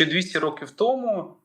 Ще 200 років тому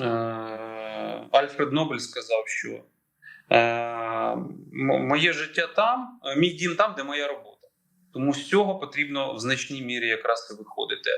е, Альфред Нобель сказав, що е, моє життя там, е, мій дім там, де моя робота. Тому з цього потрібно в значній мірі якраз і виходити.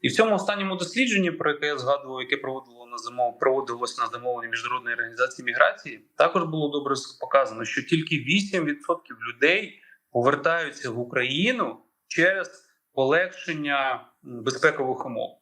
І в цьому останньому дослідженні, про яке я згадував, яке проводило на замов, проводилось на замовлення міжнародної організації міграції, також було добре показано, що тільки 8% людей повертаються в Україну через полегшення безпекових умов.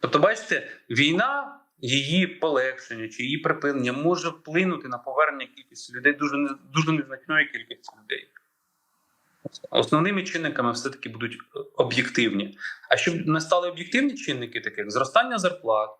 Тобто, бачите, війна, її полегшення чи її припинення може вплинути на повернення кількості людей дуже дуже незначної кількості людей. Основними чинниками все-таки будуть е, об'єктивні. А щоб не стали об'єктивні чинники, такі як зростання зарплат,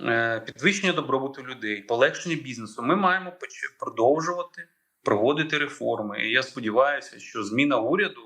е, підвищення добробуту людей, полегшення бізнесу, ми маємо продовжувати проводити реформи. І я сподіваюся, що зміна уряду.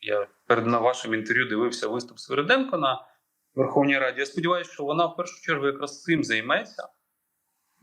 Я перед на вашим інтерв'ю дивився виступ Свериденко на Верховній Раді. Я сподіваюся, що вона в першу чергу якраз цим займеться,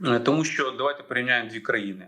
Е, тому що давайте порівняємо дві країни: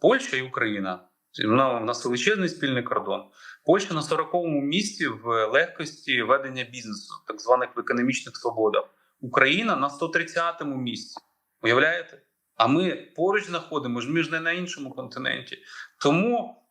Польща і Україна. Вона у нас величезний спільний кордон. Польща на 40-му місці в легкості ведення бізнесу, так званих в економічних свободах. Україна на 130-му місці. Уявляєте? А ми поруч знаходимося, ми ж не на іншому континенті. Тому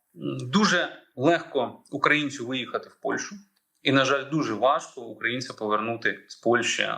дуже легко українцю виїхати в Польщу. І, на жаль, дуже важко українця повернути з Польщі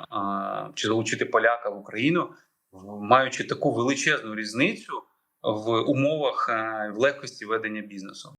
чи залучити поляка в Україну, маючи таку величезну різницю в умовах е, в легкості ведення бізнесу.